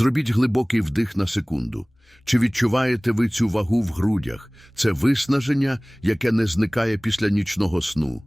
Зробіть глибокий вдих на секунду. Чи відчуваєте ви цю вагу в грудях? Це виснаження, яке не зникає після нічного сну.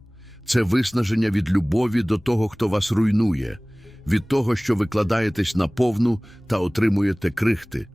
Це виснаження від любові до того, хто вас руйнує, від того, що викладаєтесь на повну та отримуєте крихти.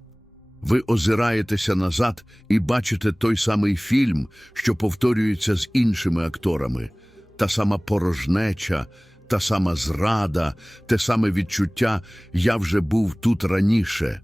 Ви озираєтеся назад і бачите той самий фільм, що повторюється з іншими акторами, та сама порожнеча, та сама зрада, те саме відчуття «я вже був тут раніше».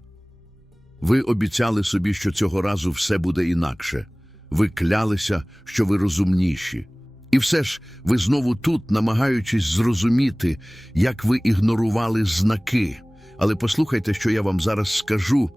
Ви обіцяли собі, що цього разу все буде інакше. Ви клялися, що ви розумніші. І все ж ви знову тут, намагаючись зрозуміти, як ви ігнорували знаки. Але послухайте, що я вам зараз скажу,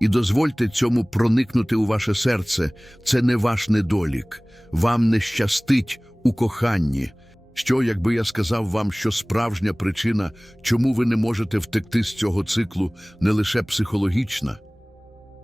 і дозвольте цьому проникнути у ваше серце. Це не ваш недолік. Вам не щастить у коханні. Що, якби я сказав вам, що справжня причина, чому ви не можете втекти з цього циклу, не лише психологічна?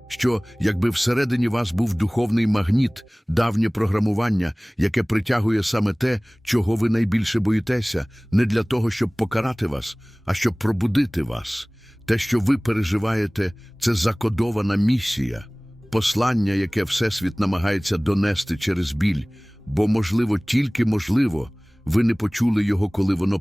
що якби всередині вас був духовний магніт, давнє програмування, яке притягує саме те, чого ви найбільше боїтеся, не для того, щоб покарати вас, а щоб пробудити вас. Те, що ви переживаєте, це закодована місія, послання, яке Всесвіт намагається донести через біль, бо, можливо, тільки можливо, ви не почули його, коли воно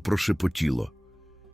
прошепотіло.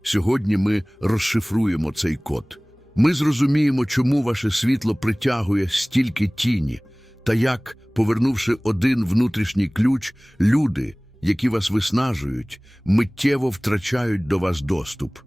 Сьогодні ми розшифруємо цей код. Ми зрозуміємо, чому ваше світло притягує стільки тіні, та як, повернувши один внутрішній ключ, люди, які вас виснажують, миттєво втрачають до вас доступ.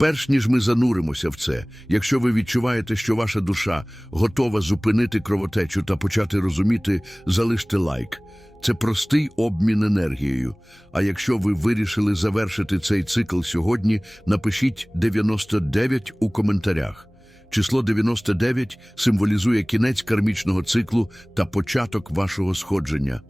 Перш ніж ми зануримося в це, якщо ви відчуваєте, що ваша душа готова зупинити кровотечу та почати розуміти, залиште лайк. Це простий обмін енергією. А якщо ви вирішили завершити цей цикл сьогодні, напишіть 99 у коментарях. Число 99 символізує кінець кармічного циклу та початок вашого сходження.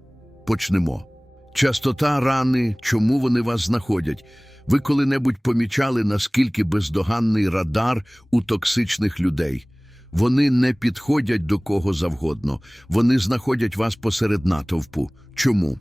Почнемо. Частота рани, чому вони вас знаходять? Ви коли-небудь помічали, наскільки бездоганний радар у токсичних людей? Вони не підходять до кого завгодно, вони знаходять вас посеред натовпу. Чому?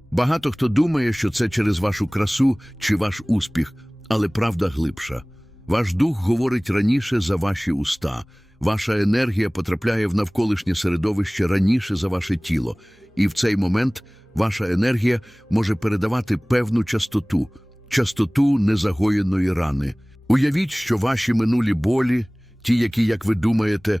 Багато хто думає, що це через вашу красу чи ваш успіх, але правда глибша. Ваш дух говорить раніше за ваші уста, ваша енергія потрапляє в навколишнє середовище раніше за ваше тіло, і в цей момент ваша енергія може передавати певну частоту, частоту незагоєної рани. Уявіть, що ваші минулі болі, ті, які, як ви думаєте,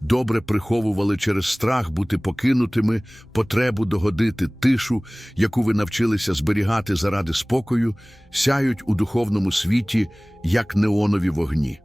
добре приховували через страх бути покинутими, потребу догодити тишу, яку ви навчилися зберігати заради спокою, сяють у духовному світі, як неонові вогні.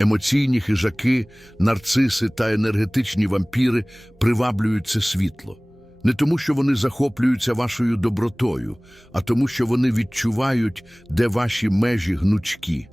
Емоційні хижаки, нарциси та енергетичні вампіри приваблюють це світло. Не тому, що вони захоплюються вашою добротою, а тому, що вони відчувають, де ваші межі гнучкі.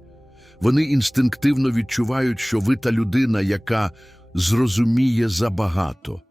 Вони інстинктивно відчувають, що ви та людина, яка зрозуміє забагато,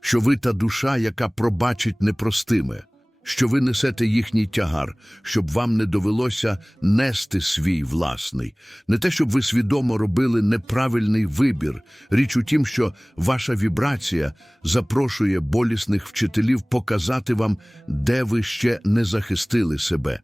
що ви та душа, яка пробачить непростиме, що ви несете їхній тягар, щоб вам не довелося нести свій власний. Не те, щоб ви свідомо робили неправильний вибір. Річ у тім, що ваша вібрація запрошує болісних вчителів показати вам, де ви ще не захистили себе.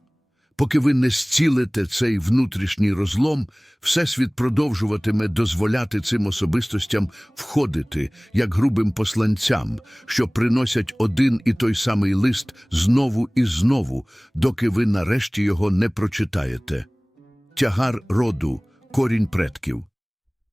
Поки ви не зцілите цей внутрішній розлом, Всесвіт продовжуватиме дозволяти цим особистостям входити, як грубим посланцям, що приносять один і той самий лист знову і знову, доки ви нарешті його не прочитаєте. Тягар роду, корінь предків.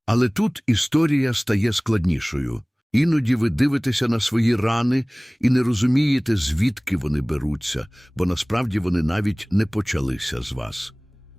Але тут історія стає складнішою. Іноді ви дивитеся на свої рани і не розумієте, звідки вони беруться, бо насправді вони навіть не почалися з вас.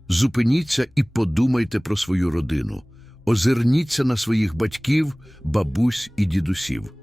Зупиніться і подумайте про свою родину. Озирніться на своїх батьків, бабусь і дідусів.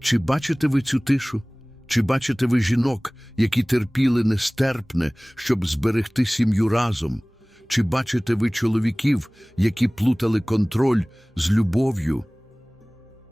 Чи бачите ви цю тишу? Чи бачите ви жінок, які терпіли нестерпне, щоб зберегти сім'ю разом? Чи бачите ви чоловіків, які плутали контроль з любов'ю?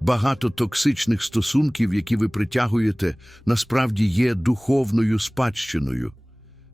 Багато токсичних стосунків, які ви притягуєте, насправді є духовною спадщиною.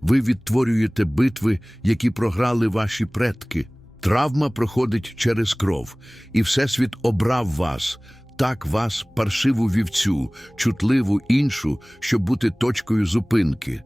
Ви відтворюєте битви, які програли ваші предки. Травма проходить через кров, і Всесвіт обрав вас, так вас, паршиву вівцю, чутливу іншу, щоб бути точкою зупинки,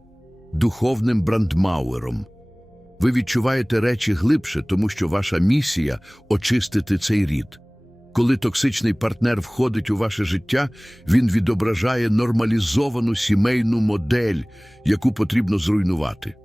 духовним брандмауером. Ви відчуваєте речі глибше, тому що ваша місія очистити цей рід. Коли токсичний партнер входить у ваше життя, він відображає нормалізовану сімейну модель, яку потрібно зруйнувати.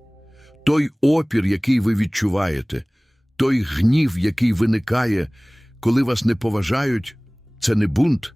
Той опір, який ви відчуваєте, той гнів, який виникає, коли вас не поважають, це не бунт,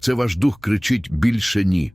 це ваш дух кричить більше ні.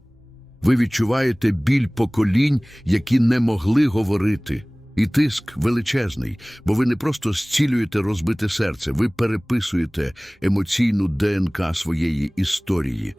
Ви відчуваєте біль поколінь, які не могли говорити. І тиск величезний, бо ви не просто зцілюєте розбите серце, ви переписуєте емоційну ДНК своєї історії.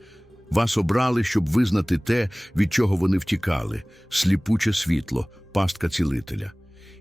Вас обрали, щоб визнати те, від чого вони втікали сліпуче світло, пастка цілителя.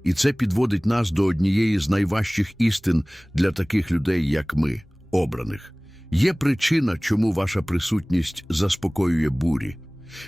І це підводить нас до однієї з найважчих істин для таких людей, як ми, обраних. Є причина, чому ваша присутність заспокоює бурі.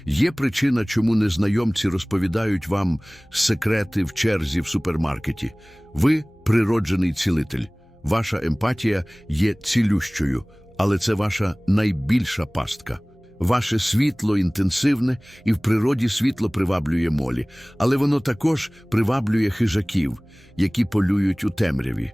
Є причина, чому незнайомці розповідають вам секрети в черзі в супермаркеті. Ви природжений цілитель. Ваша емпатія є цілющою, але це ваша найбільша пастка. Ваше світло інтенсивне, і в природі світло приваблює молі, але воно також приваблює хижаків, які полюють у темряві.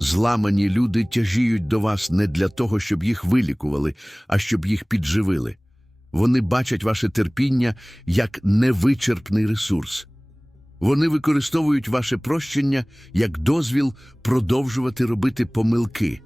Зламані люди тяжіють до вас не для того, щоб їх вилікували, а щоб їх підживили. Вони бачать ваше терпіння як невичерпний ресурс. Вони використовують ваше прощення як дозвіл продовжувати робити помилки.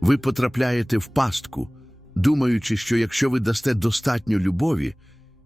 Ви потрапляєте в пастку, думаючи, що якщо ви дасте достатньо любові,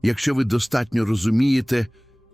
якщо ви достатньо розумієте,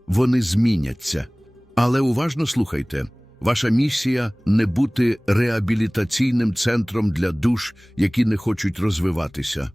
вони зміняться. Але уважно слухайте, ваша місія не бути реабілітаційним центром для душ, які не хочуть розвиватися.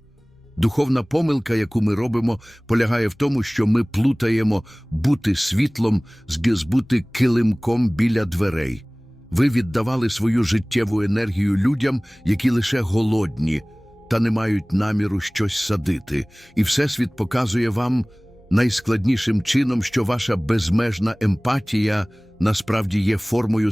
Духовна помилка, яку ми робимо, полягає в тому, що ми плутаємо бути світлом з бути килимком біля дверей. Ви віддавали свою життєву енергію людям, які лише голодні та не мають наміру щось садити. І Всесвіт показує вам найскладнішим чином, що ваша безмежна емпатія насправді є формою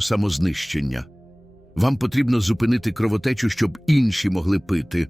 самознищення. Вам потрібно зупинити кровотечу, щоб інші могли пити.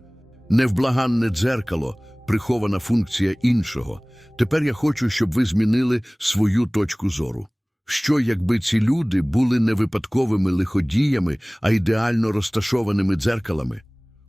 Невблаганне дзеркало, прихована функція іншого. Тепер я хочу, щоб ви змінили свою точку зору. Що, якби ці люди були не випадковими лиходіями, а ідеально розташованими дзеркалами?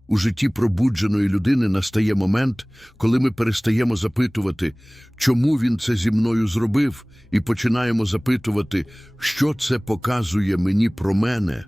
У житті пробудженої людини настає момент, коли ми перестаємо запитувати, чому він це зі мною зробив, і починаємо запитувати, що це показує мені про мене.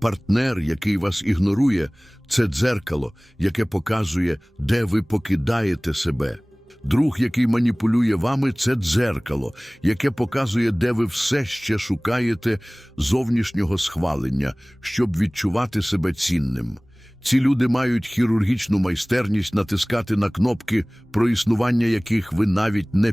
Партнер, який вас ігнорує, це дзеркало, яке показує, де ви покидаєте себе. Друг, який маніпулює вами, це дзеркало, яке показує, де ви все ще шукаєте зовнішнього схвалення, щоб відчувати себе цінним. Ці люди мають хірургічну майстерність натискати на кнопки, про існування яких ви навіть не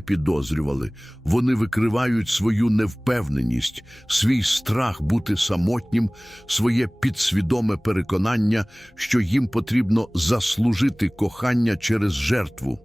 підозрювали. Вони викривають свою невпевненість, свій страх бути самотнім, своє підсвідоме переконання, що їм потрібно заслужити кохання через жертву.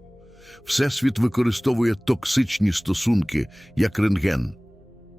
Всесвіт використовує токсичні стосунки, як рентген.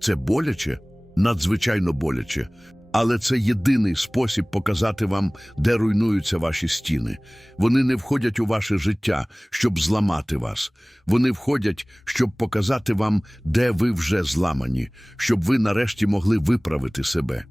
Це боляче, надзвичайно боляче. Але це єдиний спосіб показати вам, де руйнуються ваші стіни. Вони не входять у ваше життя, щоб зламати вас. Вони входять, щоб показати вам, де ви вже зламані, щоб ви нарешті могли виправити себе.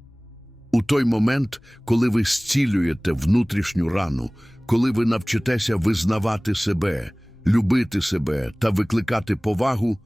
У той момент, коли ви зцілюєте внутрішню рану, коли ви навчитеся визнавати себе, любити себе та викликати повагу,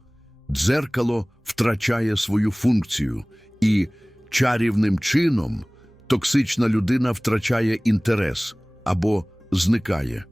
дзеркало втрачає свою функцію і чарівним чином токсична людина втрачає інтерес або зникає.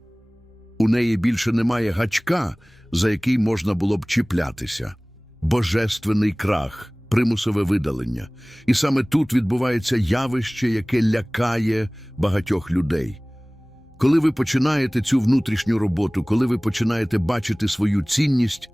У неї більше немає гачка, за який можна було б чіплятися. Божественний крах, примусове видалення. І саме тут відбувається явище, яке лякає багатьох людей. Коли ви починаєте цю внутрішню роботу, коли ви починаєте бачити свою цінність,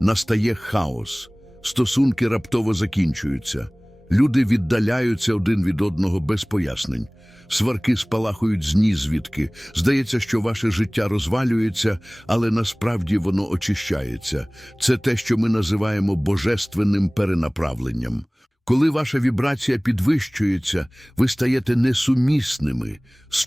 настає хаос, стосунки раптово закінчуються. Люди віддаляються один від одного без пояснень. Сварки спалахують з нізвідки. Здається, що ваше життя розвалюється, але насправді воно очищається. Це те, що ми називаємо божественним перенаправленням. Коли ваша вібрація підвищується, ви стаєте несумісними з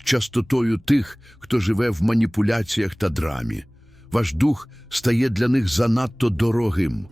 частотою тих, хто живе в маніпуляціях та драмі. Ваш дух стає для них занадто дорогим.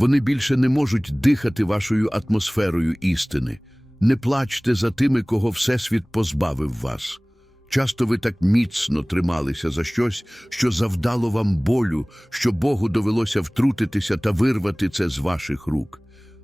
Вони більше не можуть дихати вашою атмосферою істини. Не плачте за тими, кого Всесвіт позбавив вас. Часто ви так міцно трималися за щось, що завдало вам болю, що Богу довелося втрутитися та вирвати це з ваших рук.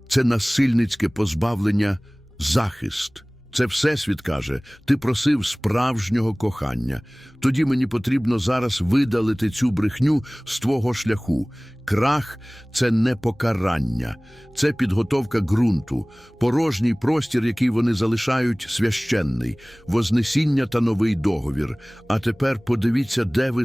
Це насильницьке позбавлення захист. Це Всесвіт каже, ти просив справжнього кохання. Тоді мені потрібно зараз видалити цю брехню з твого шляху. Крах це не покарання, це підготовка ґрунту, порожній простір, який вони залишають, священний, вознесіння та новий договір. А тепер подивіться, де ви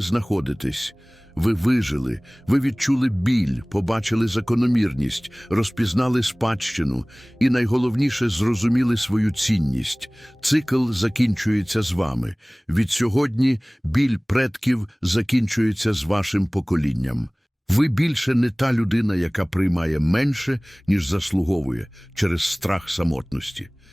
знаходитесь. Ви вижили, ви відчули біль, побачили закономірність, розпізнали спадщину і, найголовніше, зрозуміли свою цінність. Цикл закінчується з вами. Від сьогодні біль предків закінчується з вашим поколінням. Ви більше не та людина, яка приймає менше, ніж заслуговує через страх самотності.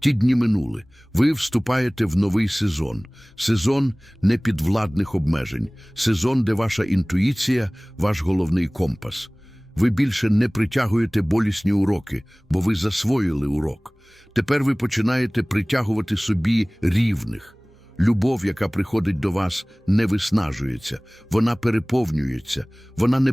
Ті дні минули. Ви вступаєте в новий сезон. Сезон непідвладних обмежень. Сезон, де ваша інтуїція – ваш головний компас. Ви більше не притягуєте болісні уроки, бо ви засвоїли урок. Тепер ви починаєте притягувати собі рівних. Любов, яка приходить до вас, не виснажується, вона переповнюється, вона не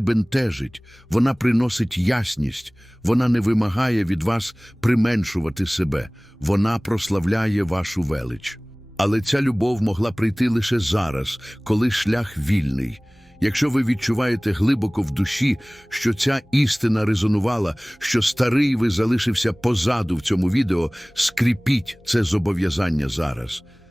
бентежить, вона приносить ясність, вона не вимагає від вас применшувати себе, вона прославляє вашу велич. Але ця любов могла прийти лише зараз, коли шлях вільний. Якщо ви відчуваєте глибоко в душі, що ця істина резонувала, що старий ви залишився позаду в цьому відео, скріпіть це зобов'язання зараз.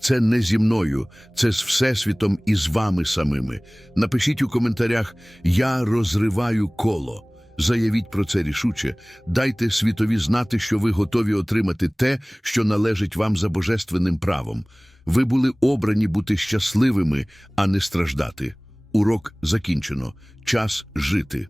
Це не зі мною, це з Всесвітом і з вами самими. Напишіть у коментарях Я розриваю коло. Заявіть про це рішуче. Дайте світові знати, що ви готові отримати те, що належить вам за божественним правом. Ви були обрані бути щасливими, а не страждати. Урок закінчено. Час жити.